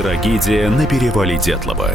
Трагедия на перевале Дятлова.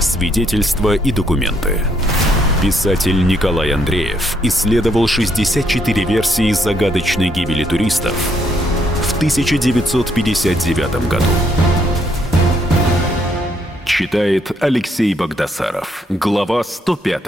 Свидетельства и документы. Писатель Николай Андреев исследовал 64 версии загадочной гибели туристов в 1959 году. Читает Алексей Богдасаров. Глава 105.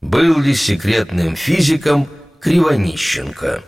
Был ли секретным физиком Кривонищенко?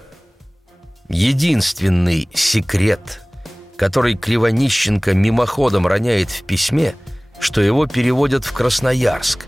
Единственный секрет, который Кривонищенко мимоходом роняет в письме, что его переводят в Красноярск.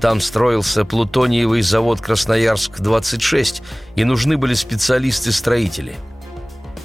Там строился плутониевый завод «Красноярск-26», и нужны были специалисты-строители.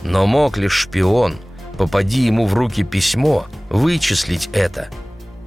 Но мог ли шпион, попади ему в руки письмо, вычислить это?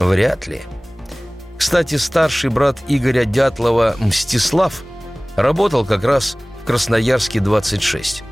Вряд ли. Кстати, старший брат Игоря Дятлова Мстислав работал как раз в Красноярске-26.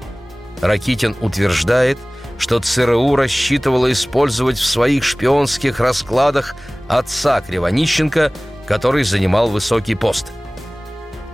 Ракитин утверждает, что ЦРУ рассчитывало использовать в своих шпионских раскладах отца Кривонищенко, который занимал высокий пост.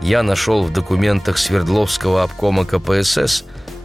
Я нашел в документах Свердловского обкома КПСС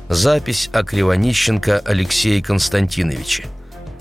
запись о Кривонищенко Алексее Константиновиче.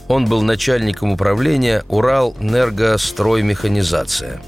Он был начальником управления «Урал-Энергостроймеханизация».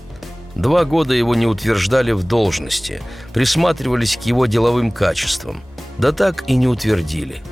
Два года его не утверждали в должности, присматривались к его деловым качествам – да так и не утвердили.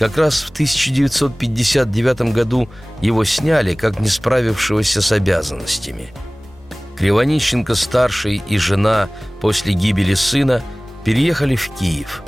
Как раз в 1959 году его сняли, как не справившегося с обязанностями. Кривонищенко-старший и жена после гибели сына переехали в Киев.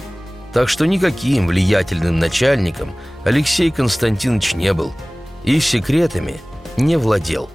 Так что никаким влиятельным начальником Алексей Константинович не был и секретами не владел.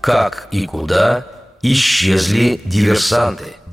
Как и куда исчезли диверсанты –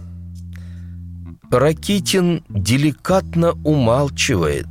Ракитин деликатно умалчивает.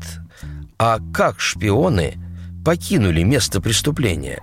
А как шпионы покинули место преступления?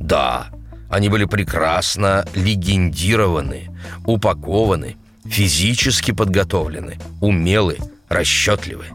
Да, они были прекрасно легендированы, упакованы, физически подготовлены, умелы, расчетливы.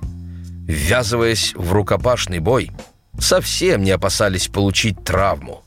Ввязываясь в рукопашный бой, совсем не опасались получить травму.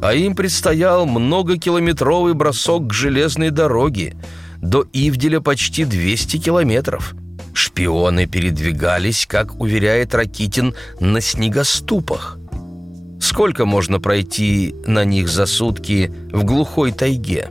А им предстоял многокилометровый бросок к железной дороге – до Ивделя почти 200 километров. Шпионы передвигались, как уверяет Ракитин, на снегоступах. Сколько можно пройти на них за сутки в глухой тайге?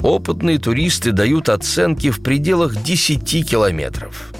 Опытные туристы дают оценки в пределах 10 километров.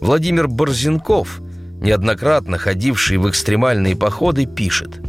Владимир Борзенков, неоднократно ходивший в экстремальные походы, пишет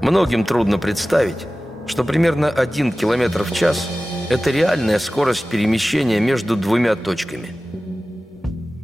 «Многим трудно представить, что примерно один километр в час – это реальная скорость перемещения между двумя точками.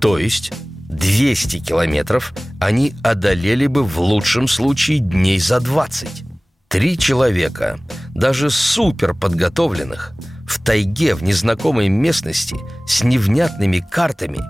То есть 200 километров они одолели бы в лучшем случае дней за 20. Три человека, даже супер подготовленных, в тайге в незнакомой местности с невнятными картами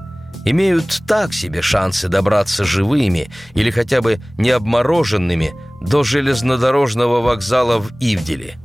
имеют так себе шансы добраться живыми или хотя бы не обмороженными до железнодорожного вокзала в Ивделе –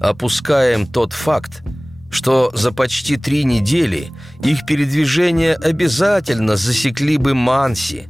Опускаем тот факт, что за почти три недели их передвижение обязательно засекли бы Манси.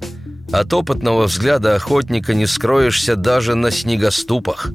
От опытного взгляда охотника не скроешься даже на снегоступах.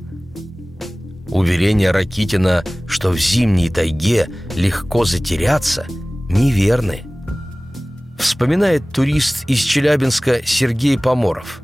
Уверения Ракитина, что в зимней тайге легко затеряться, неверны. Вспоминает турист из Челябинска Сергей Поморов.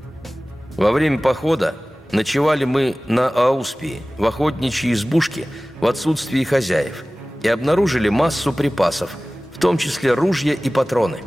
Во время похода Ночевали мы на Ауспии, в охотничьей избушке, в отсутствии хозяев, и обнаружили массу припасов, в том числе ружья и патроны.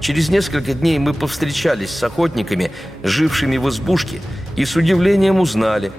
Через несколько дней мы повстречались с охотниками, жившими в избушке, и с удивлением узнали.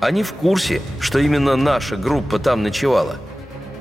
Они в курсе, что именно наша группа там ночевала.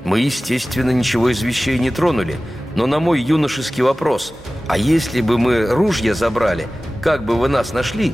Мы, естественно, ничего из вещей не тронули, но на мой юношеский вопрос «А если бы мы ружья забрали, как бы вы нас нашли?»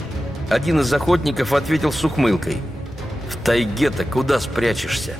Один из охотников ответил с ухмылкой. «В тайге-то куда спрячешься?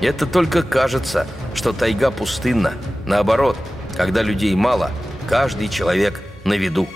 Это только кажется, что тайга пустынна. Наоборот, когда людей мало, каждый человек на виду».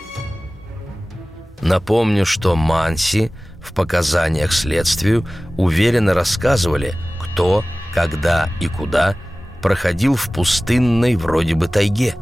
Напомню, что Манси в показаниях следствию уверенно рассказывали, кто, когда и куда проходил в пустынной вроде бы тайге.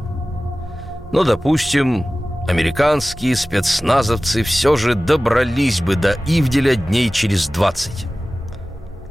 Но, допустим, американские спецназовцы все же добрались бы до Ивделя дней через 20.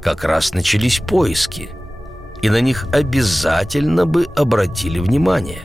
Как раз начались поиски, и на них обязательно бы обратили внимание.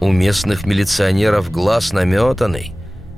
У местных милиционеров глаз наметанный.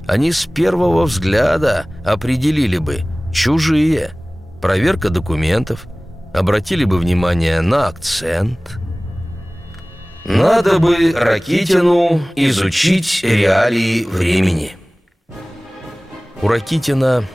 они с первого взгляда определили бы чужие. Проверка документов, обратили бы внимание на акцент. Надо бы Ракитину изучить реалии времени. У Ракитина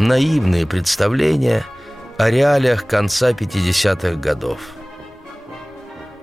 наивные представления о реалиях конца 50-х годов.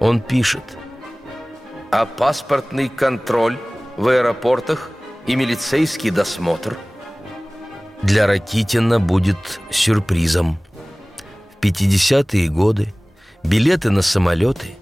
Он пишет «А паспортный контроль в аэропортах и милицейский досмотр для Ракитина будет сюрпризом. В 50-е годы билеты на самолеты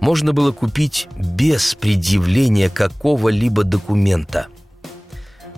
можно было купить без предъявления какого-либо документа.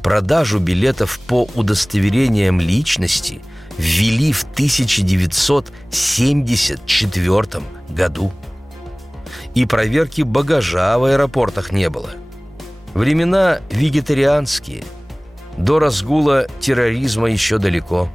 Продажу билетов по удостоверениям личности ввели в 1974 году. И проверки багажа в аэропортах не было – Времена вегетарианские. До разгула терроризма еще далеко.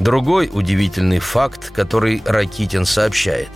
Другой удивительный факт, который Ракитин сообщает.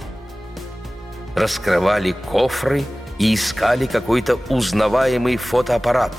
Раскрывали кофры и искали какой-то узнаваемый фотоаппарат.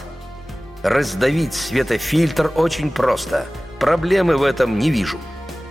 Раздавить светофильтр очень просто. Проблемы в этом не вижу.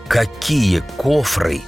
Какие кофры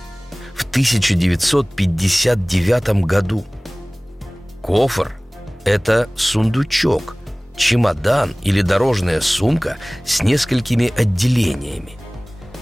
в 1959 году? Кофр – это сундучок, чемодан или дорожная сумка с несколькими отделениями.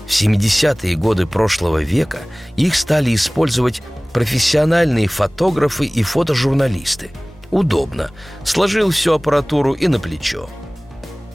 В 70-е годы прошлого века их стали использовать профессиональные фотографы и фотожурналисты. Удобно. Сложил всю аппаратуру и на плечо.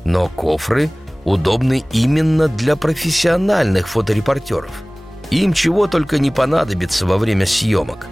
Но кофры удобны именно для профессиональных фоторепортеров. Им чего только не понадобится во время съемок.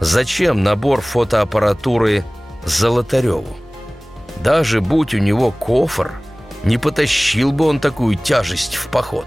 Зачем набор фотоаппаратуры Золотареву. Даже будь у него кофр, не потащил бы он такую тяжесть в поход.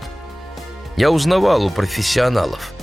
Я узнавал у профессионалов.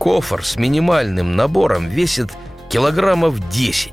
Кофр с минимальным набором весит килограммов 10.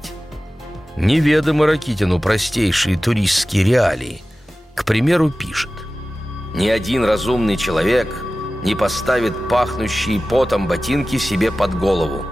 Неведомы Ракитину простейшие туристские реалии. К примеру, пишет. «Ни один разумный человек не поставит пахнущие потом ботинки себе под голову.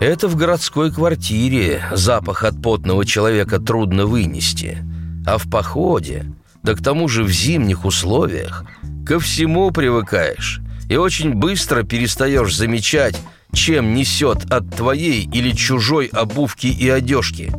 Это в городской квартире запах от потного человека трудно вынести. А в походе, да к тому же в зимних условиях, ко всему привыкаешь и очень быстро перестаешь замечать, чем несет от твоей или чужой обувки и одежки.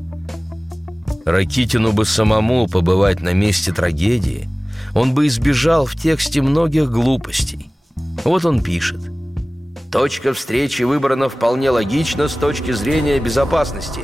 Ракитину бы самому побывать на месте трагедии, он бы избежал в тексте многих глупостей. Вот он пишет – Точка встречи выбрана вполне логично с точки зрения безопасности.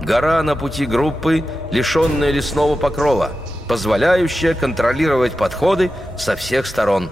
Гора на пути группы, лишенная лесного покрова, позволяющая контролировать подходы со всех сторон.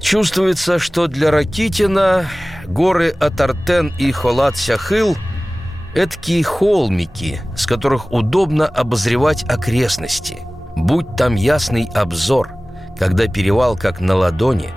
Чувствуется, что для Ракитина горы Атартен и Холат-Сяхыл – эткие холмики, с которых удобно обозревать окрестности. Будь там ясный обзор, когда перевал как на ладони,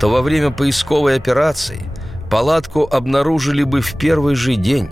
то во время поисковой операции – палатку обнаружили бы в первый же день.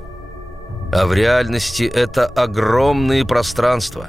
А в реальности это огромные пространства.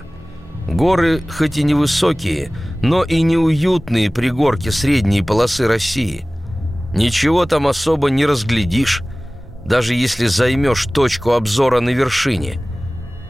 Горы хоть и невысокие, но и неуютные пригорки средней полосы России. Ничего там особо не разглядишь, даже если займешь точку обзора на вершине.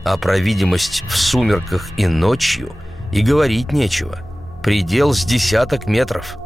А про видимость в сумерках и ночью и говорить нечего. Предел с десяток метров –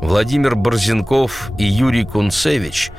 Владимир Борзенков и Юрий Кунцевич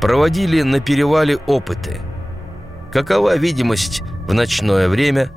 проводили на перевале опыты. Какова видимость в ночное время,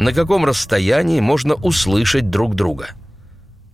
на каком расстоянии можно услышать друг друга.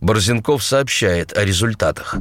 Борзенков сообщает о результатах.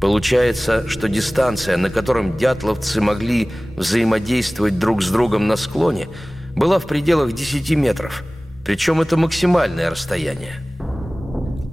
Получается, что дистанция, на котором дятловцы могли взаимодействовать друг с другом на склоне, была в пределах 10 метров, причем это максимальное расстояние.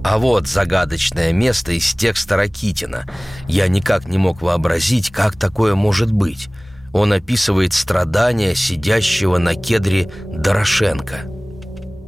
А вот загадочное место из текста Ракитина. Я никак не мог вообразить, как такое может быть. Он описывает страдания сидящего на кедре Дорошенко.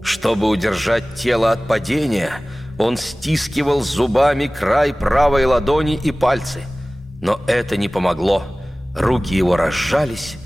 Чтобы удержать тело от падения, он стискивал зубами край правой ладони и пальцы. Но это не помогло. Руки его разжались,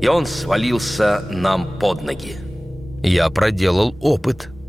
и он свалился нам под ноги. Я проделал опыт –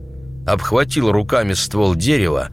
обхватил руками ствол дерева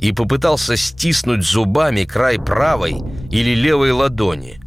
и попытался стиснуть зубами край правой или левой ладони.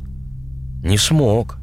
Не смог.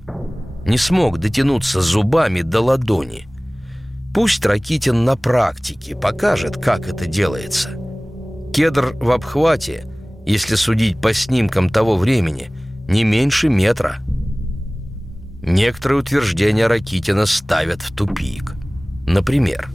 Не смог дотянуться зубами до ладони. Пусть Ракитин на практике покажет, как это делается. Кедр в обхвате, если судить по снимкам того времени, не меньше метра. Некоторые утверждения Ракитина ставят в тупик. Например,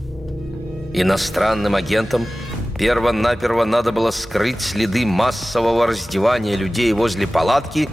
иностранным агентам перво-наперво надо было скрыть следы массового раздевания людей возле палатки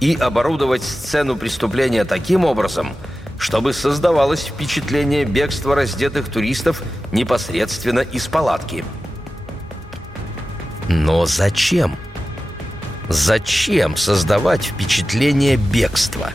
и оборудовать сцену преступления таким образом, чтобы создавалось впечатление бегства раздетых туристов непосредственно из палатки. Но зачем? Зачем создавать впечатление бегства?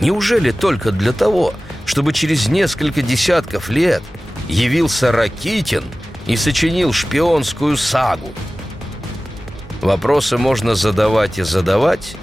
Неужели только для того, чтобы через несколько десятков лет явился Ракитин и сочинил шпионскую сагу? Вопросы можно задавать и задавать,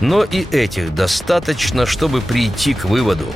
но и этих достаточно, чтобы прийти к выводу.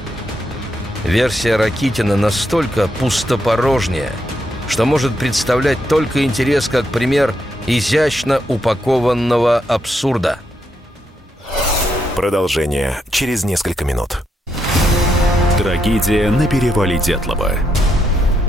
Версия Ракитина настолько пустопорожняя, что может представлять только интерес как пример изящно упакованного абсурда. Продолжение через несколько минут. Трагедия на перевале Дятлова.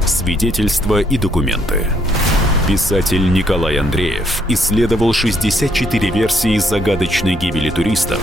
Свидетельства и документы. Писатель Николай Андреев исследовал 64 версии загадочной гибели туристов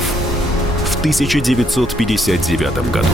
в 1959 году.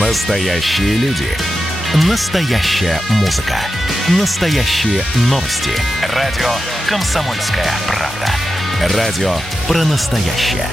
Настоящие люди. Настоящая музыка. Настоящие новости. Радио «Комсомольская правда». Радио про настоящее.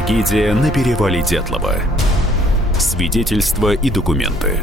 Трагедия на перевале Дятлова. Свидетельства и документы.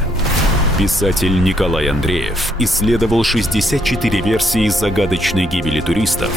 Писатель Николай Андреев исследовал 64 версии загадочной гибели туристов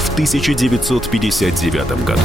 в 1959 году.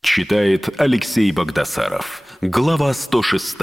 Читает Алексей Богдасаров. Глава 106.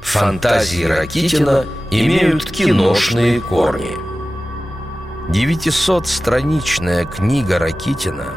Фантазии Ракитина имеют киношные корни. 900-страничная книга Ракитина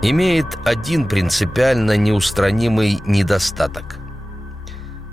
имеет один принципиально неустранимый недостаток.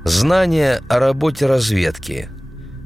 Знание о работе разведки,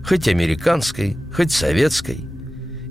хоть американской, хоть советской,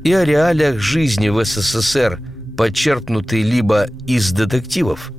и о реалиях жизни в СССР, подчеркнутые либо из детективов,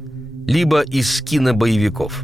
либо из кинобоевиков.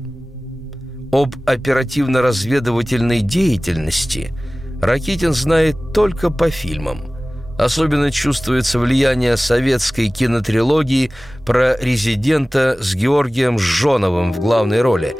Об оперативно-разведывательной деятельности Ракитин знает только по фильмам – Особенно чувствуется влияние советской кинотрилогии про резидента с Георгием Жжоновым в главной роли.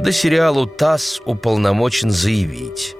Да сериалу «ТАСС» уполномочен заявить.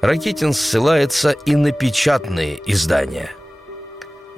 Ракетин ссылается и на печатные издания.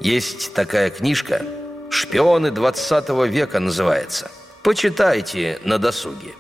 Есть такая книжка «Шпионы 20 века» называется. Почитайте на досуге.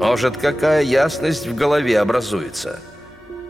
Может, какая ясность в голове образуется.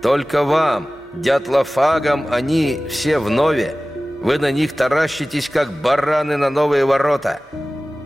Только вам – дятлофагом они все в нове. Вы на них таращитесь, как бараны на новые ворота,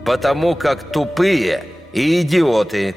потому как тупые и идиоты.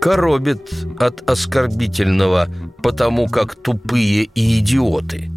Коробит от оскорбительного, потому как тупые и идиоты.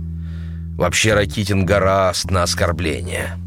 Вообще Ракитин гораст на оскорбления.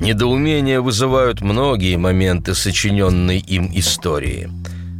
Недоумение вызывают многие моменты сочиненной им истории.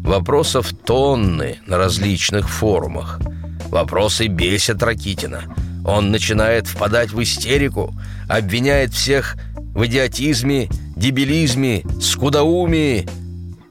Вопросов тонны на различных форумах – Вопросы бесят Ракитина. Он начинает впадать в истерику, обвиняет всех в идиотизме, дебилизме, скудоумии.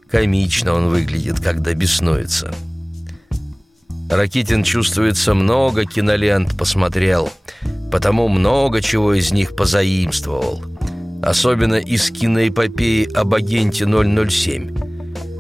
Комично он выглядит, когда беснуется. Ракитин чувствуется много кинолент посмотрел, потому много чего из них позаимствовал. Особенно из киноэпопеи об агенте 007.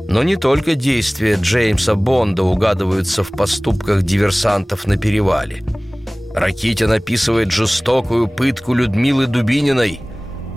Но не только действия Джеймса Бонда угадываются в поступках диверсантов на перевале. Ракитин описывает жестокую пытку Людмилы Дубининой.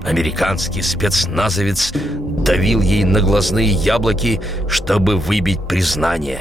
Американский спецназовец давил ей на глазные яблоки, чтобы выбить признание.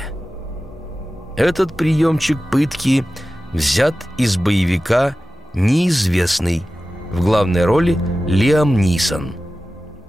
Этот приемчик пытки взят из боевика «Неизвестный». В главной роли Лиам Нисон.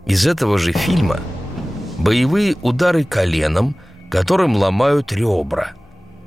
Из этого же фильма – боевые удары коленом, которым ломают ребра.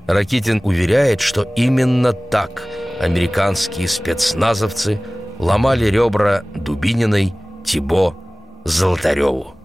Ракитин уверяет, что именно так американские спецназовцы ломали ребра Дубининой, Тибо, Золотареву.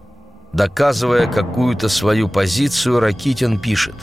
Доказывая какую-то свою позицию, Ракитин пишет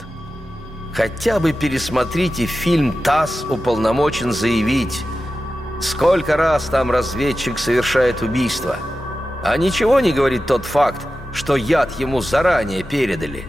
«Хотя бы пересмотрите фильм «ТАСС уполномочен заявить». Сколько раз там разведчик совершает убийство? А ничего не говорит тот факт, что яд ему заранее передали.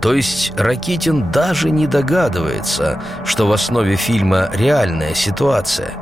То есть Ракитин даже не догадывается, что в основе фильма реальная ситуация.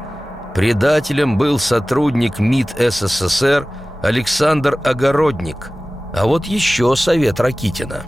Предателем был сотрудник МИД СССР Александр Огородник. А вот еще совет Ракитина.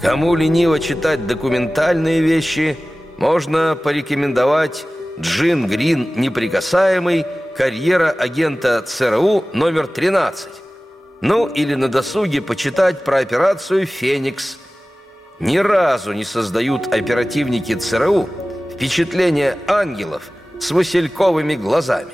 Кому лениво читать документальные вещи, можно порекомендовать Джин Грин «Неприкасаемый», карьера агента ЦРУ номер 13. Ну, или на досуге почитать про операцию «Феникс». Ни разу не создают оперативники ЦРУ впечатление ангелов с васильковыми глазами.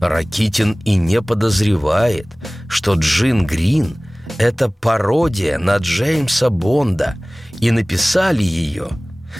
Ракитин и не подозревает, что Джин Грин – это пародия на Джеймса Бонда, и написали ее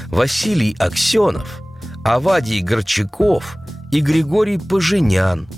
Василий Аксенов, Авадий Горчаков и Григорий Поженян –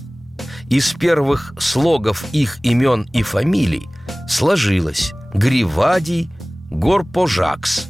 из первых слогов их имен и фамилий сложилось Гривадий Горпожакс.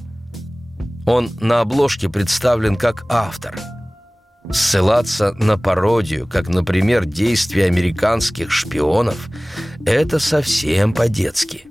Он на обложке представлен как автор. Ссылаться на пародию, как, например, действия американских шпионов, это совсем по-детски.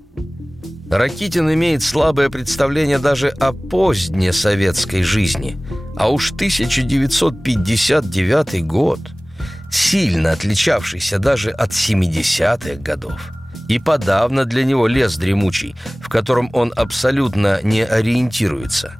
Ракитин имеет слабое представление даже о поздней советской жизни, а уж 1959 год – сильно отличавшийся даже от 70-х годов. И подавно для него лес дремучий, в котором он абсолютно не ориентируется.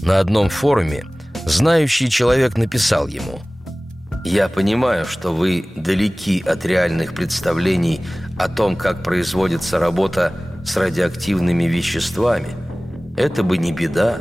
На одном форуме знающий человек написал ему «Я понимаю, что вы далеки от реальных представлений о том, как производится работа с радиоактивными веществами. Это бы не беда.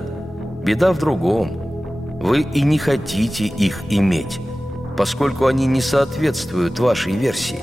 Беда в другом. Вы и не хотите их иметь поскольку они не соответствуют вашей версии.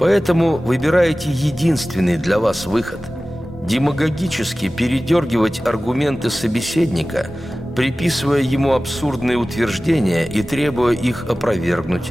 Поэтому выбираете единственный для вас выход – демагогически передергивать аргументы собеседника, приписывая ему абсурдные утверждения и требуя их опровергнуть.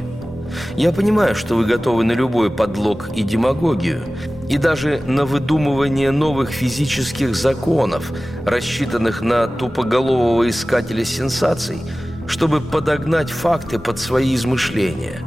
Я понимаю, что вы готовы на любой подлог и демагогию, и даже на выдумывание новых физических законов, рассчитанных на тупоголового искателя сенсаций – чтобы подогнать факты под свои измышления.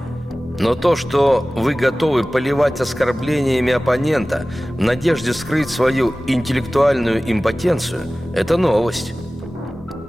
Но то, что вы готовы поливать оскорблениями оппонента в надежде скрыть свою интеллектуальную импотенцию, это новость.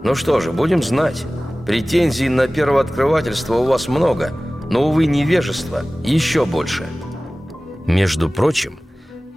Ну что же, будем знать. Претензий на первооткрывательство у вас много, но, увы, невежество еще больше. Между прочим,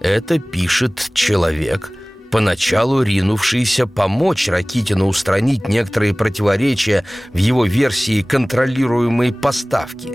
это пишет человек – поначалу ринувшийся помочь Ракитину устранить некоторые противоречия в его версии контролируемой поставки.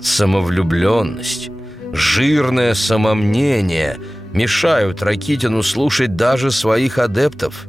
Самовлюбленность, жирное самомнение мешают Ракитину слушать даже своих адептов.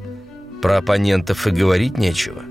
Про оппонентов и говорить нечего.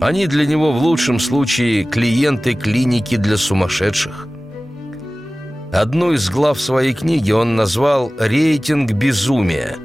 Они для него в лучшем случае клиенты клиники для сумасшедших – Одну из глав своей книги он назвал «Рейтинг безумия».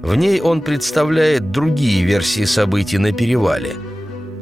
В ней он представляет другие версии событий на перевале.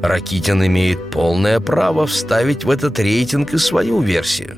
Ракитин имеет полное право вставить в этот рейтинг и свою версию.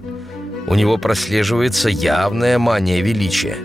У него прослеживается явная мания величия.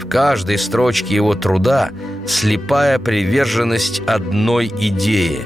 В каждой строчке его труда слепая приверженность одной идее.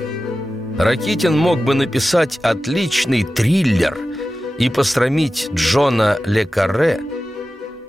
Ракитин мог бы написать отличный триллер – и посрамить Джона Ле Карре,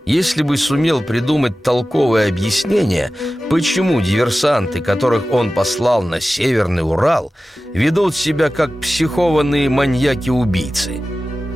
если бы сумел придумать толковое объяснение, почему диверсанты, которых он послал на Северный Урал, ведут себя как психованные маньяки-убийцы.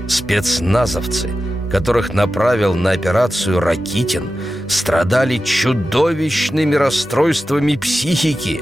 Спецназовцы, которых направил на операцию Ракитин, страдали чудовищными расстройствами психики,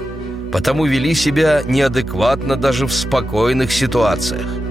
потому вели себя неадекватно даже в спокойных ситуациях.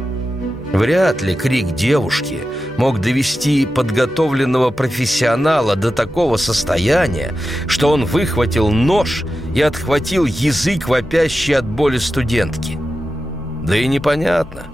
Вряд ли крик девушки мог довести подготовленного профессионала до такого состояния, что он выхватил нож и отхватил язык, вопящий от боли студентки. Да и непонятно,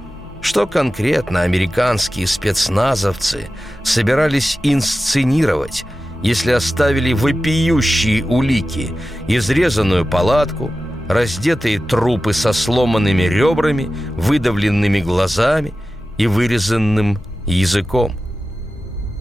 что конкретно американские спецназовцы собирались инсценировать, если оставили вопиющие улики, изрезанную палатку, раздетые трупы со сломанными ребрами, выдавленными глазами – и вырезанным языком.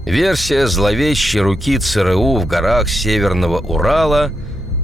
Версия зловещей руки ЦРУ в горах Северного Урала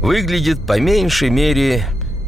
выглядит по меньшей мере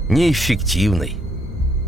неэффективной.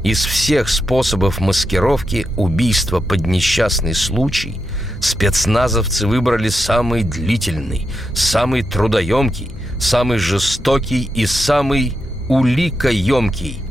Из всех способов маскировки убийства под несчастный случай спецназовцы выбрали самый длительный, самый трудоемкий, самый жестокий и самый уликоемкий.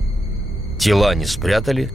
Тела не спрятали,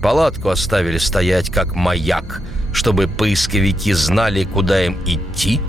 палатку оставили стоять как маяк, чтобы поисковики знали, куда им идти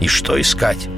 и что искать.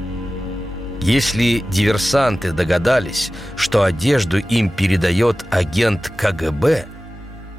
Если диверсанты догадались, что одежду им передает агент КГБ,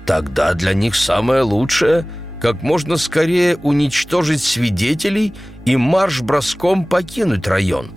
тогда для них самое лучшее – как можно скорее уничтожить свидетелей и марш-броском покинуть район.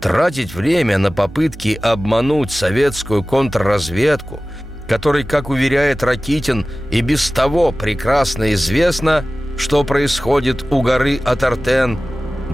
Тратить время на попытки обмануть советскую контрразведку, которой, как уверяет Ракитин, и без того прекрасно известно, что происходит у горы Атартен,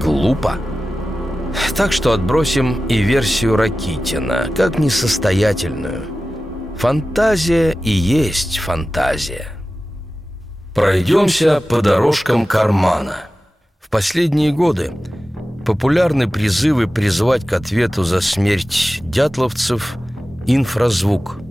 глупо. Так что отбросим и версию Ракитина, как несостоятельную. Фантазия и есть фантазия. Пройдемся по дорожкам кармана. В последние годы популярны призывы призвать к ответу за смерть дятловцев инфразвук.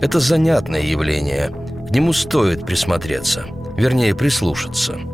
Это занятное явление, к нему стоит присмотреться, вернее прислушаться –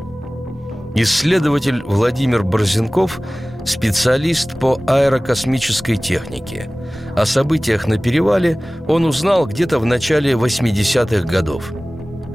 Исследователь Владимир Борзенков – специалист по аэрокосмической технике. О событиях на перевале он узнал где-то в начале 80-х годов.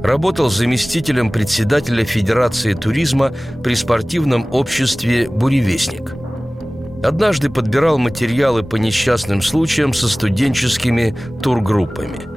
Работал заместителем председателя Федерации туризма при спортивном обществе «Буревестник». Однажды подбирал материалы по несчастным случаям со студенческими тургруппами –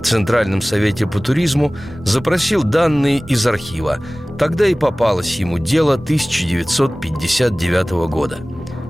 Центральном совете по туризму запросил данные из архива. Тогда и попалось ему дело 1959 года.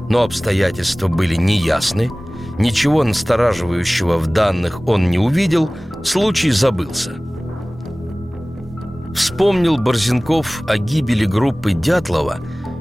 Но обстоятельства были неясны, ничего настораживающего в данных он не увидел, случай забылся. Вспомнил Борзенков о гибели группы Дятлова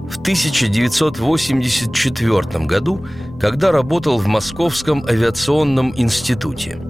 в 1984 году, когда работал в Московском авиационном институте –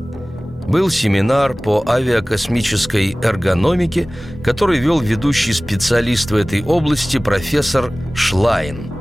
был семинар по авиакосмической эргономике, который вел ведущий специалист в этой области профессор Шлайн.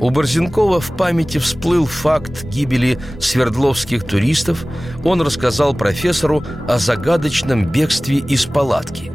У Борзенкова в памяти всплыл факт гибели свердловских туристов. Он рассказал профессору о загадочном бегстве из палатки.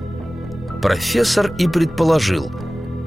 Профессор и предположил,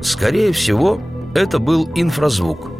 скорее всего, это был инфразвук –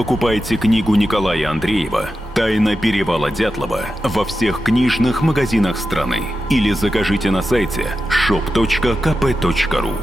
Покупайте книгу Николая Андреева «Тайна перевала Дятлова» во всех книжных магазинах страны или закажите на сайте shop.kp.ru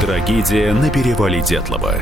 Трагедия на перевале Дятлова.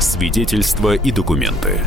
Свидетельства и документы.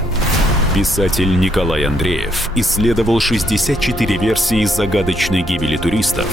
Писатель Николай Андреев исследовал 64 версии загадочной гибели туристов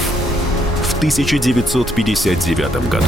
в 1959 году.